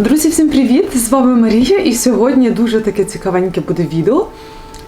Друзі, всім привіт! З вами Марія, і сьогодні дуже таке цікавеньке буде відео.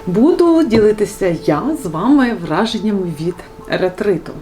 Буду ділитися я з вами враженнями від ретриту.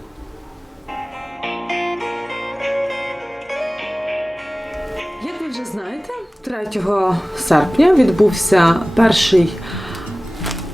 Як ви вже знаєте, 3 серпня відбувся перший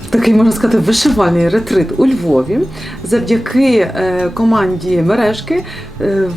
такий, можна сказати, вишивальний ретрит у Львові. Завдяки е, команді мережки е,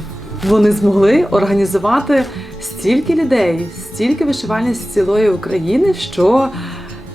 вони змогли організувати стільки людей, стільки вишивальниць з цілої України, що,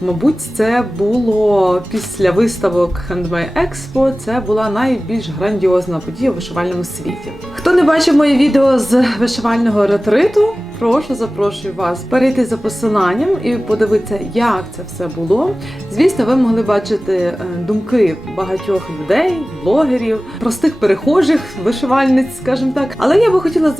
мабуть, це було після виставок Handmade Expo, це була найбільш грандіозна подія у вишивальному світі. Хто не бачив моє відео з вишивального ретриту, прошу запрошую вас перейти за посиланням і подивитися, як це все було. Звісно, ви могли бачити е, думки багатьох людей, блогерів, простих перехожих, вишивальниць, скажімо так. Але я би хотіла з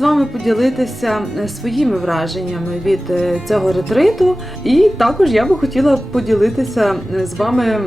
вами поділитися е, своїми враженнями від е, цього ретриту, і також я би хотіла поділитися з вами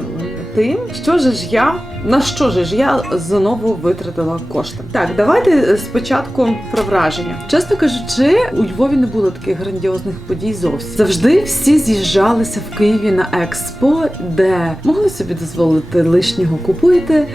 тим, що же ж я. На що же ж я знову витратила кошти? Так, давайте е, спочатку про враження. Чесно кажучи, у Львові не було таких грандіозних подій зовсім. Завжди всі з'їжджалися в Києві на експо, де могли собі дозволити лишнього купити.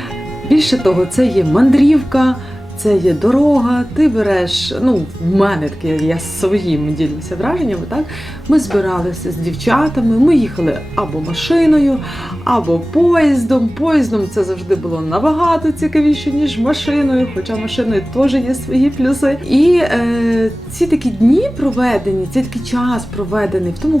Більше того, це є мандрівка. Це є дорога, ти береш. Ну, в мене таке, я своїми ділюся враженнями. Так ми збиралися з дівчатами. Ми їхали або машиною, або поїздом. Поїздом це завжди було набагато цікавіше, ніж машиною, хоча машиною теж є свої плюси. І е, ці такі дні проведені, цей такий час проведений в тому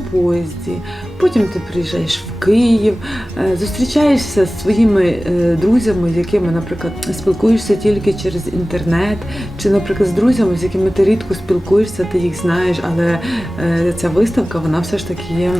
поїзді. Потім ти приїжджаєш в Київ, е, зустрічаєшся з своїми е, друзями, з якими, наприклад, спілкуєшся тільки через інтернет, чи, наприклад, з друзями, з якими ти рідко спілкуєшся, ти їх знаєш, але е, ця виставка вона все ж таки м,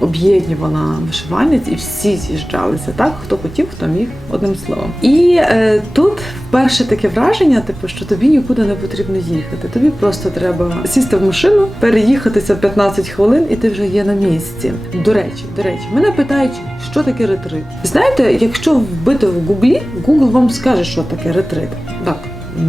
об'єднувала вишивальниць і всі з'їжджалися, так хто хотів, хто міг, одним словом. І е, тут вперше таке враження, типу, що тобі нікуди не потрібно їхати. Тобі просто треба сісти в машину, переїхатися 15 хвилин, і ти вже є на місці. До речі, до речі, мене питають, що таке ретрит. Знаєте, якщо вбити в гуглі, Google вам скаже, що таке ретрит. Так.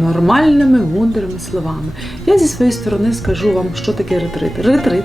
Нормальними мудрими словами. Я зі своєї сторони скажу вам, що таке ретрит. Ретрит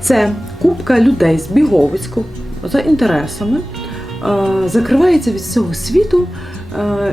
це купка людей з біговицьку за інтересами, е, закривається від всього світу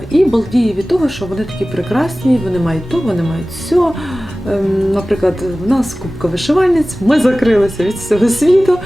і балдіє від того, що вони такі прекрасні, вони мають то, вони мають все. Наприклад, в нас купка вишивальниць, ми закрилися від всього світу.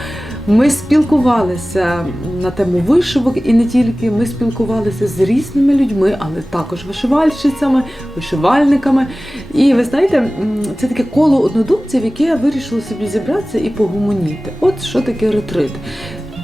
Ми спілкувалися на тему вишивок і не тільки. Ми спілкувалися з різними людьми, але також вишивальщицями, вишивальниками. І ви знаєте, це таке коло однодумців, яке вирішило собі зібратися і погомоніти. От що таке ретрит.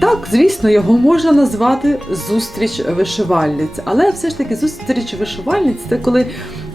Так, звісно, його можна назвати зустріч вишивальниць, але все ж таки зустріч вишивальниць це коли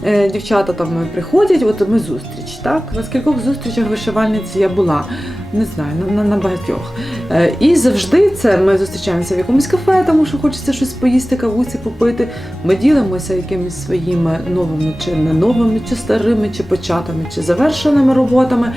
е, дівчата там приходять, от ми зустріч. Так, на скількох зустрічах вишивальниць я була, не знаю, на, на, на багатьох. Е, і завжди це ми зустрічаємося в якомусь кафе, тому що хочеться щось поїсти, кавуці попити. Ми ділимося якимись своїми новими чи не новими, чи старими, чи початими, чи завершеними роботами.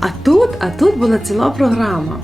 А тут, а тут була ціла програма.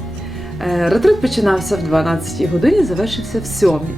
Е, Ретрит починався в 12-й годині, завершився в 7-й.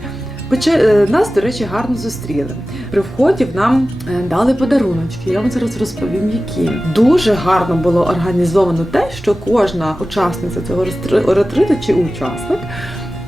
Е, Нас, до речі, гарно зустріли. При вході нам е, дали подаруночки. Я вам зараз розповім, які. Дуже гарно було організовано те, що кожна учасниця цього ретриту чи учасник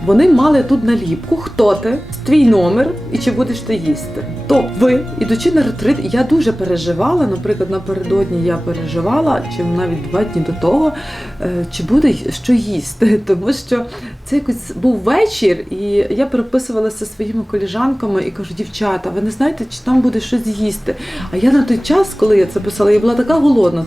вони мали тут наліпку, хто ти, твій номер і чи будеш ти їсти. То ви, ідучи на ретрит, я дуже переживала. Наприклад, напередодні я переживала, чи навіть два дні до того, е, чи буде що їсти, тому що це якось був вечір, і я переписувалася своїми коліжанками і кажу, дівчата, ви не знаєте, чи там буде щось їсти. А я на той час, коли я це писала, я була така голодна,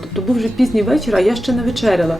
тобто був вже пізній вечір, а я ще не вечеряла.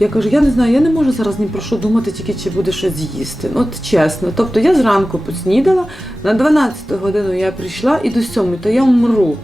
Я кажу, я не знаю, я не можу зараз ні про що думати, тільки чи буде щось їсти. Ну, от чесно. Тобто я зранку поснідала, на 12 годину я прийшла і до 7, то я вмру.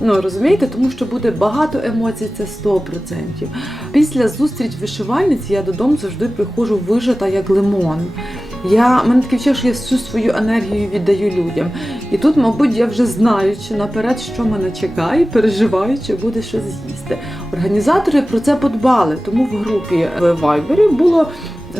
Ну розумієте, тому що буде багато емоцій, це 100%. Після зустріч вишивальниць я додому завжди приходжу вижата як лимон. Я мене таке відчуття, що я всю свою енергію віддаю людям. І тут, мабуть, я вже знаю, що наперед, що мене чекає, переживаю, чи буде щось з'їсти. Організатори про це подбали, тому в групі в Viber було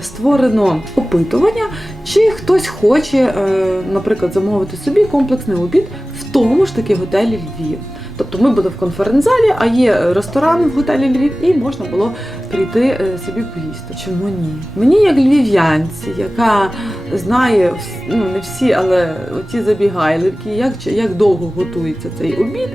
створено опитування, чи хтось хоче, е, наприклад, замовити собі комплексний обід в тому ж таки готелі Львів. Тобто ми були в конференц-залі, а є ресторан в готелі Львів, і можна було прийти е, собі поїсти. Чому ні? Мені, як львів'янці, яка знає ну не всі, але ті забігайливки, як, як довго готується цей обід.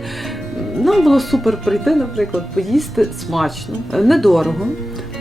Нам було супер прийти, наприклад, поїсти смачно, е, недорого.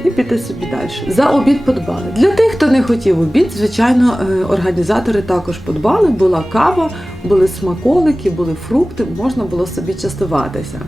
І піти собі далі. За обід подбали. Для тих, хто не хотів обід, звичайно, е, організатори також подбали. Була кава, були смаколики, були фрукти, можна було собі частуватися.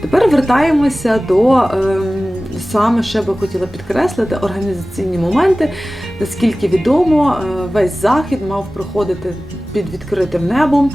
Тепер вертаємося до ем, саме ще би хотіла підкреслити організаційні моменти. Наскільки відомо, е, весь захід мав проходити під відкритим небом.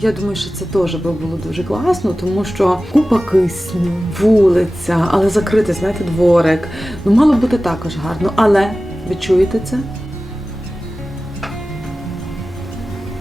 Я думаю, що це теж би було дуже класно, тому що купа кисню, вулиця, але закритий, знаєте, дворик. Ну, мало бути також гарно. Але ви чуєте це?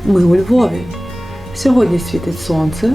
Ми у Львові. Сьогодні світить сонце,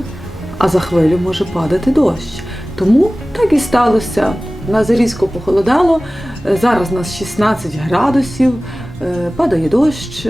а за хвилю може падати дощ. Тому так і сталося. Нас різко похолодало. Зараз у нас 16 градусів, е, падає дощ.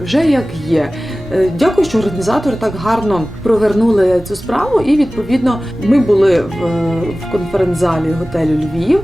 Е, Вже як є. Е, Дякую, що організатори так гарно провернули цю справу. І відповідно ми були в, в конференц-залі готелю Львів.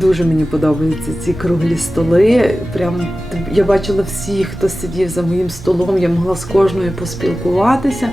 Дуже мені подобаються ці круглі столи. Прям я бачила всіх, хто сидів за моїм столом. Я могла з кожною поспілкуватися.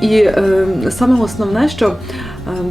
І е, саме основне, що е,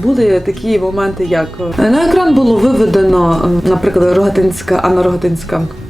були такі моменти, як е, на екран було виведено, е, наприклад, Рогатинська, Анна Рогатинська е,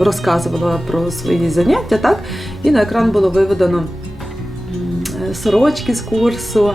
розказувала про свої заняття, так? І на екран було виведено е, сорочки з курсу,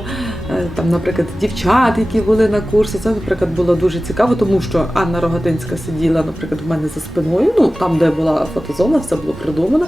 е, там, наприклад, дівчат, які були на курсі. Це, наприклад, було дуже цікаво, тому що Анна Рогатинська сиділа, наприклад, в мене за спиною, ну там, де була фотозона, все було придумано.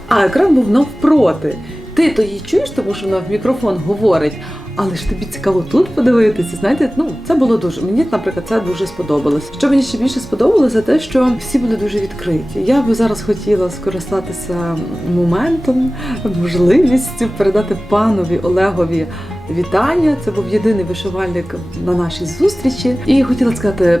А екран був навпроти. Ти то її чуєш, тому що вона в мікрофон говорить. Але ж тобі цікаво тут подивитися. Знаєте, ну це було дуже. Мені, наприклад, це дуже сподобалось. Що мені ще більше сподобалося, те, що всі були дуже відкриті. Я би зараз хотіла скористатися моментом, можливістю передати панові Олегові вітання. Це був єдиний вишивальник на нашій зустрічі. І хотіла сказати,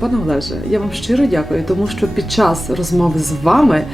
пане Олеже, я вам щиро дякую, тому що під час розмови з вами.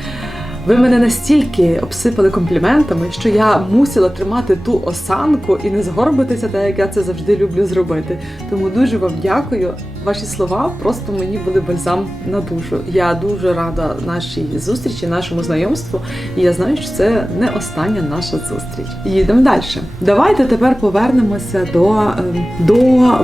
Ви мене настільки обсипали компліментами, що я мусила тримати ту осанку і не згорбитися, так як я це завжди люблю зробити. Тому дуже вам дякую. Ваші слова просто мені були бальзам на душу. Я дуже рада нашій зустрічі, нашому знайомству. І я знаю, що це не остання наша зустріч. Їдемо далі. Давайте тепер повернемося до, ем, до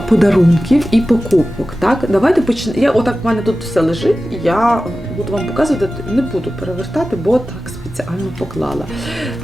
подарунків і покупок. Так, давайте почнемо. Я отак в мене тут все лежить, я буду вам показувати, не буду перевертати, бо так спеціально поклала.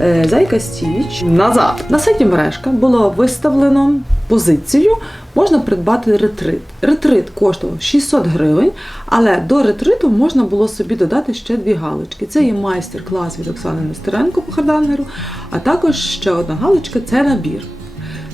Е, Зайка Стіч назад. На сайті мережка було виставлено позицію. Можна придбати ретрит. Ретрит коштував 600 гривень, але до ретриту можна було собі додати ще дві галочки. Це є майстер-клас від Оксани Нестеренко по хардангеру, а також ще одна галочка це набір.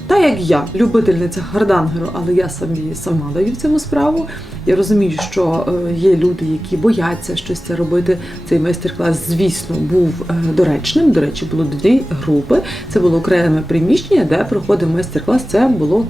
Та як я, любительниця хардангеру, але я самі сама даю в цьому справу. Я розумію, що е, є люди, які бояться щось це робити. Цей майстер-клас, звісно, був е, доречним. До речі, було дві групи. Це було окреме приміщення, де проходив майстер-клас. Це було,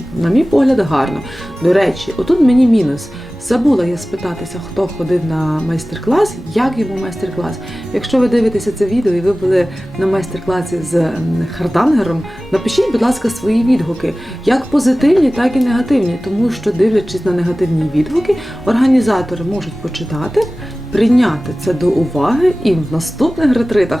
на мій погляд, гарно. До речі, отут мені мінус. Забула я спитатися, хто ходив на майстер-клас, як йому майстер-клас. Якщо ви дивитеся це відео і ви були на майстер-класі з м, хардангером, напишіть, будь ласка, свої відгуки, як позитивні, так і негативні, тому що, дивлячись на негативні відгуки, організатори можуть почитати, прийняти це до уваги і в наступних ретритах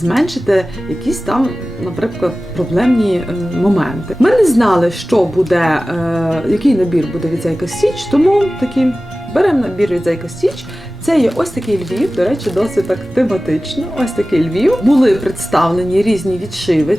зменшити якісь там, наприклад, проблемні е, моменти. Ми не знали, що буде, е, який набір буде від Зайка Січ, тому такі беремо набір від Зайка Січ. Це є ось такий Львів, до речі, досить так тематично. Ось такий Львів. Були представлені різні відшиви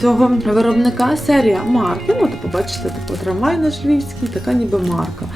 цього виробника. Серія марки. Ну, типу, бачите, типу трамвай наш львівський, така ніби марка.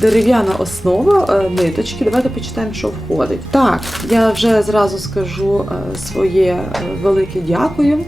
Дерев'яна основа, е, ниточки. Давайте почитаємо, що входить. Так, я вже зразу скажу е, своє е, велике дякую.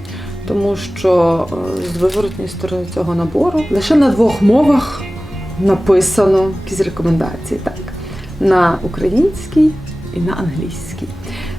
Тому що з виворотньої сторони цього набору лише на двох мовах написано якісь рекомендації. Так на українській і на англійській.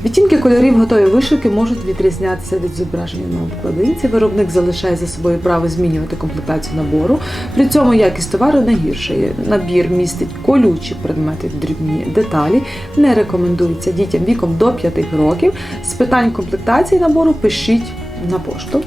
Відтінки кольорів готові вишивки можуть відрізнятися від зображення на обкладинці. Виробник залишає за собою право змінювати комплектацію набору. При цьому якість товару не гіршає. Набір містить колючі предмети, дрібні деталі. Не рекомендується дітям віком до 5 років. З питань комплектації набору пишіть на пошту.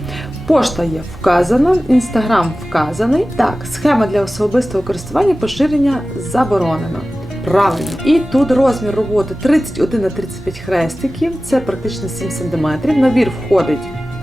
Пошта є вказана, інстаграм вказаний. Так, схема для особистого користування поширення заборонена. Правильно. І тут розмір роботи 31 на 35 хрестиків, це практично 7 см. Набір входить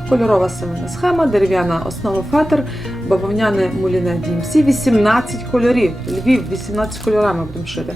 кольорова семейна схема, дерев'яна основа фетр, бавовняне муліне DMC, 18 кольорів. Львів 18 кольорами будемо шити.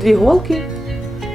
Дві голки,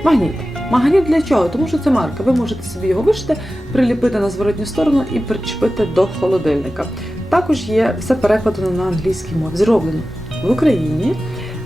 магніт. Магніт для чого? Тому що це марка. Ви можете собі його вишити, приліпити на зворотню сторону і причепити до холодильника. Також є все перекладено на англійській мові. Зроблено в Україні.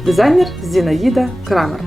Дизайнер Зінаїда Крамер.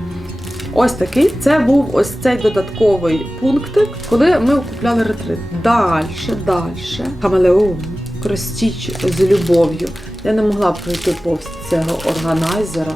Ось такий. Це був ось цей додатковий пунктик, коли ми купляли ретрит. Дальше, дальше. Хамелеон, Кростіч з любов'ю. Я не могла пройти повз цього органайзера.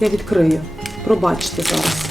Я відкрию. Пробачте зараз.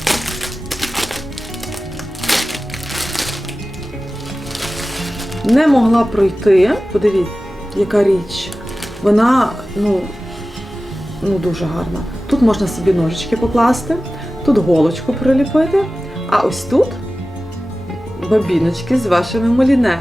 Не могла пройти. Подивіться, яка річ. Вона, ну, ну дуже гарна. Тут можна собі ножички покласти, тут голочку приліпити, а ось тут бабіночки з вашими моліне.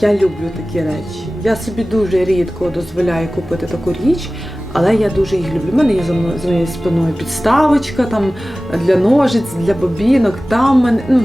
Я люблю такі речі. Я собі дуже рідко дозволяю купити таку річ, але я дуже їх люблю. У мене є за мною за моєю спиною підставочка там для ножиць, для бобінок. Там мене, ну,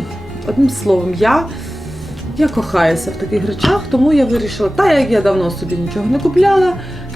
одним словом, я, я кохаюся в таких речах, тому я вирішила, та як я давно собі нічого не купляла,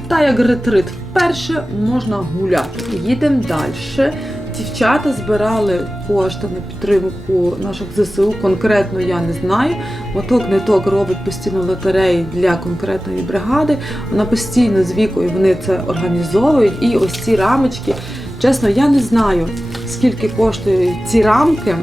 та як ретрит вперше можна гуляти. Їдемо далі. Дівчата збирали кошти на підтримку наших ЗСУ. Конкретно я не знаю. Моток ниток робить постійно лотереї для конкретної бригади. Вона постійно з вікою вони це організовують. І ось ці рамочки. Чесно, я не знаю, скільки коштують ці рамки.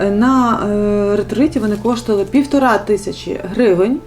Е, На е, ретриті вони коштували півтора тисячі гривень.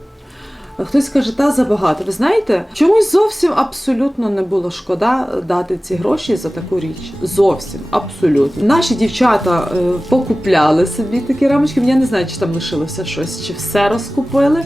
Хтось каже, та забагато. Ви знаєте, чомусь зовсім абсолютно не було шкода дати ці гроші за таку річ. Зовсім абсолютно. Наші дівчата е, покупляли собі такі рамочки. Я не знаю, чи там лишилося щось, чи все розкупили.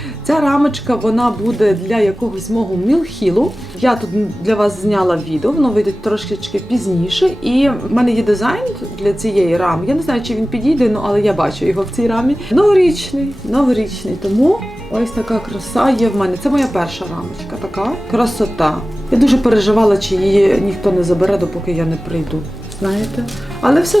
Ця рамочка вона буде для якогось мого мілхілу. Я тут для вас зняла відео, воно вийде трошечки пізніше. І в мене є дизайн для цієї рами. Я не знаю, чи він підійде, ну але я бачу його в цій рамі. Новорічний, новорічний. Тому ось така краса є в мене. Це моя перша рамочка. Така красота. Я дуже переживала, чи її ніхто не забере, допоки я не прийду. Знаєте? Але все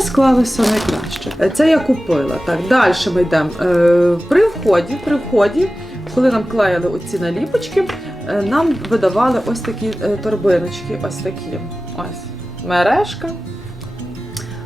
склалося найкраще. Це я купила. Так, далі ми йдемо. Е, При вході, при вході, коли нам клеїли оці наліпочки, е, нам видавали ось такі е, торбиночки. Ось такі. Ось. Мережка.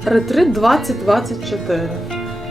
Ретрит 2024.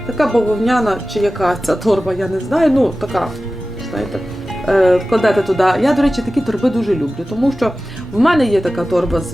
Така бавовняна чи яка ця торба, я не знаю. Ну, така, знаєте, е, вкладете туди. Я, до речі, такі торби дуже люблю, тому що в мене є така торба з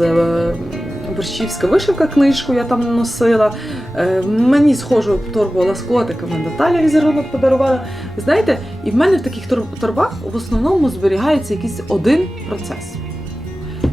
борщівська вишивка книжку, я там носила. Е, мені схожу торбу ласкотиками Наталя візерунок подарувала. Знаєте, і в мене в таких торбах в основному зберігається якийсь один процес.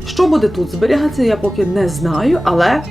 Що буде тут зберігатися, я поки не знаю, але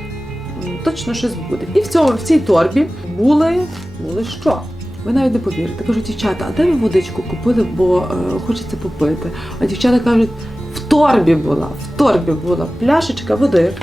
точно щось буде. І в цьому в цій торбі були, були що? Ви навіть не повірите. Кажу, дівчата, а де ви водичку купили, бо е, хочеться попити. А дівчата кажуть, в торбі була, в торбі була пляшечка води.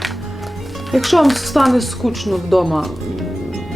Якщо вам стане скучно вдома,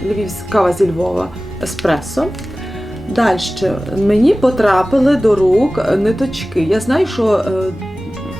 львівська зі Львова, еспресо. Далі мені потрапили до рук ниточки. Я знаю, що е,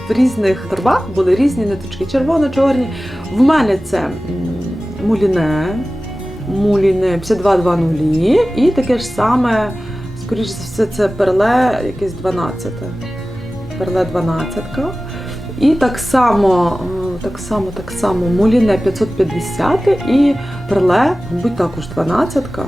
в різних торбах були різні ниточки, червоно-чорні. В мене це муліне, муліне 5220 і таке ж саме, скоріш за все, це перле якесь 12. Перле 12. І так само, е, так само, так само муліне 550 і перле, мабуть, також 12-ка,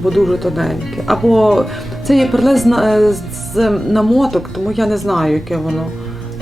бо дуже тоненьке. Або це є перле з, е, з намоток, тому я не знаю, яке воно.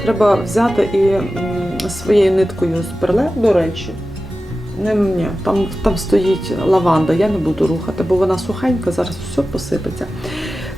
Треба взяти і своєю ниткою з перле, до речі. Не, ні, там, там стоїть лаванда, я не буду рухати, бо вона сухенька, зараз все посипеться.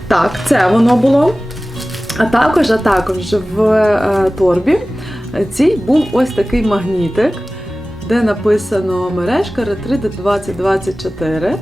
Так, це воно було. А також, а також в е, торбі цій був ось такий магнітик, де написано мережка Ретрит 2024.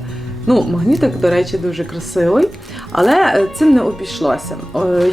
Ну, магнітик, до речі, дуже красивий, але е, цим не обійшлося.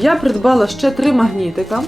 Я придбала ще три магнітика.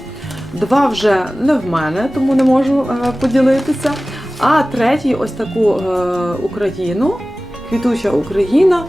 Два вже не в мене, тому не можу е, поділитися. А третій ось таку Україну, квітуча Україна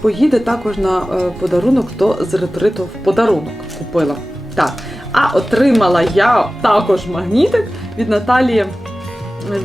поїде також на е, подарунок, то з ретриту в подарунок купила. Так. А отримала я також магнітик від Наталії е,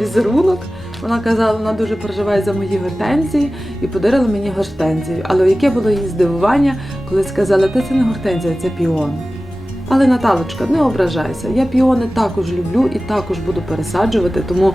візерунок. Вона казала, вона дуже переживає за мої гортензії і подарила мені гортензію. Але яке було її здивування, коли сказала, та це не гортензія, це піон. Але Наталочка, не ображайся. Я піони також люблю і також буду пересаджувати, тому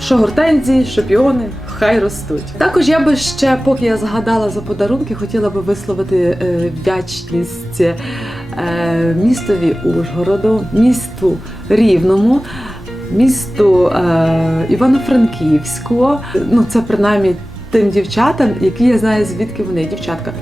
що гортензії, що піони, хай ростуть. Також я би ще, поки я згадала за подарунки, хотіла би висловити е, вдячність е, містові Ужгороду, місту Рівному, місту е, Івано-Франківську. Ну, це принаймні тим дівчатам, які я знаю, звідки вони. Дівчатка,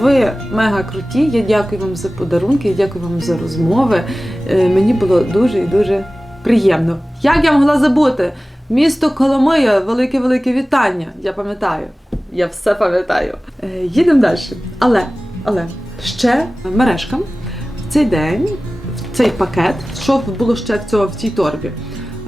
ви мега круті. Я дякую вам за подарунки, дякую вам за розмови. Е, Мені було дуже і дуже приємно. Як я могла забути? Місто Коломия, велике велике вітання. Я пам'ятаю. Я все пам'ятаю. Е, Їдемо далі. Але, але ще мережкам в цей день, в цей пакет, що було ще в цього в цій торбі?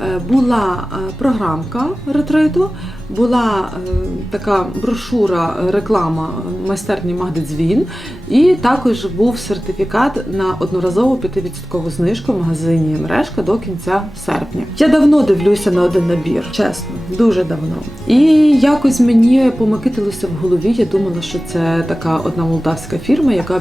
Е, Була е, програмка ретриту, була е, така брошура, реклама майстерні Магди Дзвін, і також був сертифікат на одноразову 5% знижку в магазині мережка до кінця серпня. Я давно дивлюся на один набір, чесно, дуже давно. І якось мені помикитилося в голові. Я думала, що це така одна молдавська фірма, яка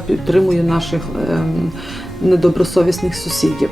підтримує наших ем, недобросовісних сусідів.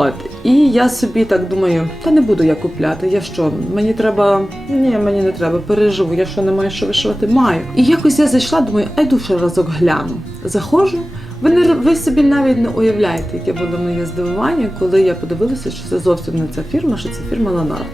От і я собі так думаю, та не буду я купляти. Я що? Мені треба. Ні, мені не треба, переживу. Я що не маю що вишивати? Маю. І якось я зайшла, думаю, а йду ще разок гляну. Заходжу. Ви не ви собі навіть не уявляєте, яке було моє здивування, коли я подивилася, що це зовсім не ця фірма, що це фірма Ланарт.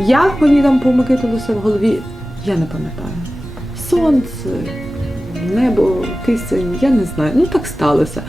Як мені там помикитилося в голові, я не пам'ятаю. Сонце, небо, кисень, я не знаю. Ну так сталося.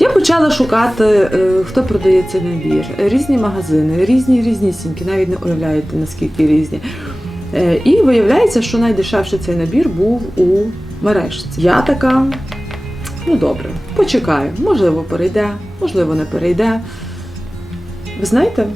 Я почала шукати, е, хто продає цей набір. Різні магазини, різні різнісінькі, навіть не уявляєте, наскільки різні. Е, І виявляється, що найдешевший цей набір був у мережці. Я така, ну добре, почекаю. Можливо, перейде, можливо, не перейде. Ви знаєте,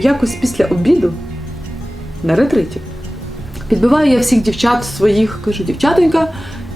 якось після обіду на ретриті підбиваю я всіх дівчат своїх, кажу, дівчатонька,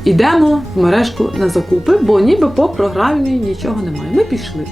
ідемо в мережку на закупи, бо ніби по програмі нічого немає. Ми пішли.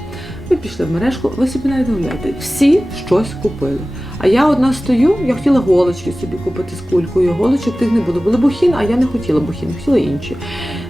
Ми пішли в мережку, ви собі навіть уявляєте, всі щось купили. А я одна стою, я хотіла голочки собі купити з кулькою. Голочок тих не було. Були бухін, а я не хотіла бухін, хотіла інші.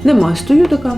Нема, стою така.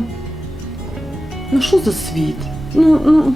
Ну що за світ? Ну, ну.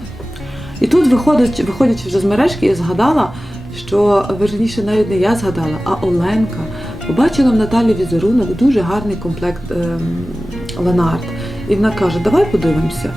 І тут виходить, виходячи вже з мережки, я згадала, що верніше навіть не я згадала, а Оленка побачила в Наталі візерунок дуже гарний комплект ем, Ленард. І вона каже: Давай подивимося.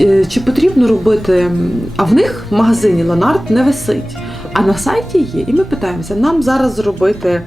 Е, Чи потрібно робити, а в них в магазині Ленард не висить, а на сайті є. І ми питаємося, нам зараз зробити е,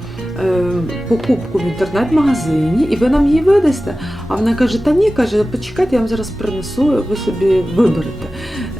покупку в інтернет-магазині, і ви нам її видасте. А вона каже: Та ні, каже, почекайте, я вам зараз принесу, ви собі виберете.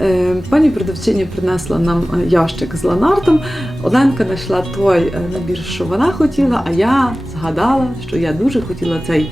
Е, Пані продавчиня принесла нам е, ящик з ланартом. Оленка знайшла той е, набір, що вона хотіла, а я згадала, що я дуже хотіла цей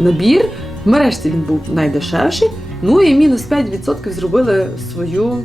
набір. В мережці він був найдешевший. Ну і мінус 5% зробили свою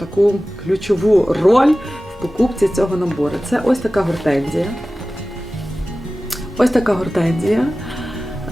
таку ключову роль в покупці цього набору. Це ось така гортензія. Ось така гортензія.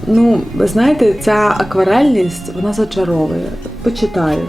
Ну, ви знаєте, ця акварельність вона зачаровує. Почитаю.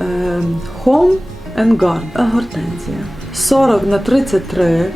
Е, Home and Garden. Гортензія. 40 на 33.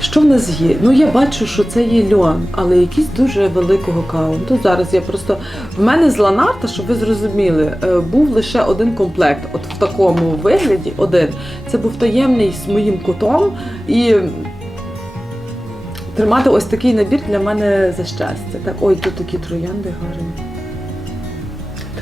Що в нас є? Ну, я бачу, що це є льон, але якийсь дуже великого каунту. Зараз я просто. В мене з ланарта, щоб ви зрозуміли, е, був лише один комплект. От в такому вигляді один. Це був таємний з моїм котом. І тримати ось такий набір для мене за щастя. Так, ой, тут такі троянди гарні.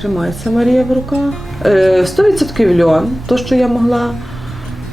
Тримайся, Марія в руках. Е, 100% льон, то, що я могла.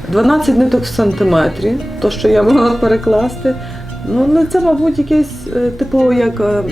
12 ниток в сантиметрі, то, що я могла перекласти. Ну, ну це, мабуть, якийсь, е, типу, як е,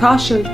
кашель,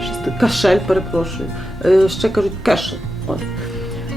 кашель, перепрошую. Е, Ще кажуть кешель. Ось.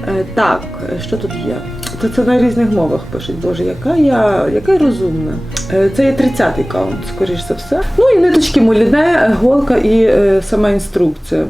Е, Так, е, що тут є? То це на різних мовах пишуть. Боже, яка я, яка я розумна. Е, Це є 30-й каунт, скоріш за все. Ну і ниточки моліне, голка і е, сама інструкція.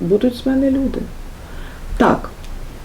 Будуть з мене люди. Так,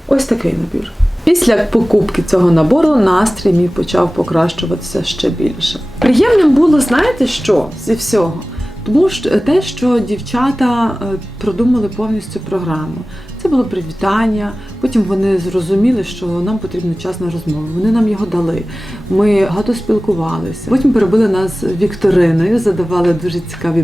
ось такий набір. Після покупки цього набору настрій мій почав покращуватися ще більше. Приємним було, знаєте що зі всього? Тому що те, що дівчата е, продумали повністю програму. Це було привітання. Потім вони зрозуміли, що нам потрібен час на розмову. Вони нам його дали. Ми багато спілкувалися. Потім перебили нас вікториною, задавали дуже цікаві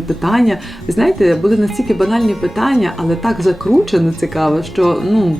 питання. Ви знаєте, були настільки банальні питання, але так закручено цікаво, що ну.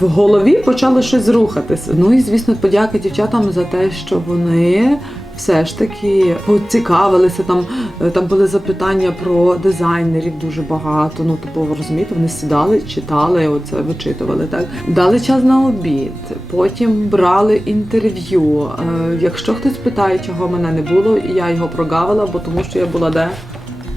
В голові почало щось рухатися. Ну і звісно, подяка дівчатам за те, що вони все ж таки поцікавилися. Там е, там були запитання про дизайнерів дуже багато. Ну типу, ви розумієте, вони сідали, читали, оце вичитували. Так дали час на обід. Потім брали інтерв'ю. Е, Якщо хтось питає, чого мене не було, я його прогавила, бо тому що я була де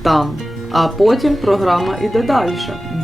там. А потім програма іде далі.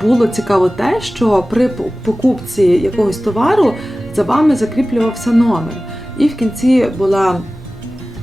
Було цікаво те, що при покупці якогось товару за вами закріплювався номер. І в кінці була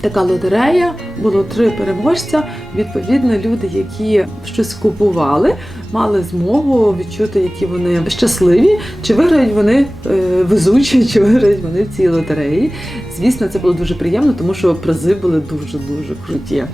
така лотерея, було три переможця. Відповідно, люди, які щось купували, мали змогу відчути, які вони щасливі, чи виграють вони е, везучі, чи виграють вони в цій лотереї. Звісно, це було дуже приємно, тому що призи були дуже дуже круті.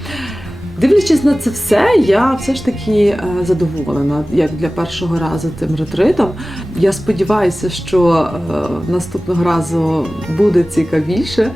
Дивлячись на це все, я все ж таки е, задоволена, як для першого разу цим ретритом. Я сподіваюся, що е, наступного разу буде цікавіше.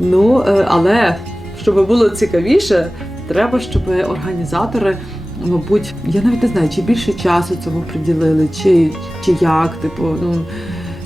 Ну, е, але щоб було цікавіше, треба, щоб організатори, мабуть, я навіть не знаю, чи більше часу цьому приділили, чи, чи як, типу, ну.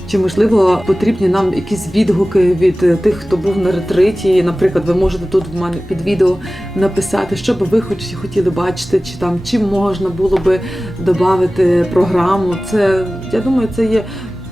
Чи можливо потрібні нам якісь відгуки від е, тих, хто був на ретриті? Наприклад, ви можете тут в мене під відео написати, що би ви хоч хотіли бачити, чи там чим можна було би додати програму. Це я думаю, це є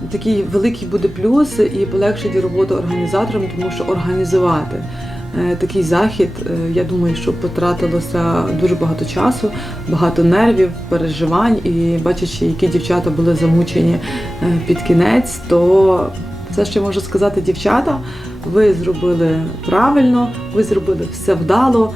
такий великий буде плюс і полегшить роботу організаторам, тому що організувати е, такий захід, е, я думаю, що потратилося дуже багато часу, багато нервів, переживань. І бачачи, які дівчата були замучені е, під кінець, то все, що я можу сказати, дівчата, ви зробили правильно, ви зробили все вдало.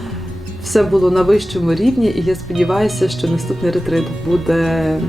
Все було на вищому рівні, і я сподіваюся, що наступний ретрит буде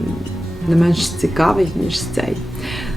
не менш цікавий, ніж цей.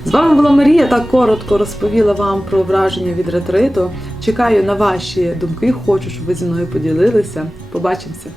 З вами була Марія. та коротко розповіла вам про враження від ретриту. Чекаю на ваші думки. Хочу, щоб ви зі мною поділилися. Побачимося.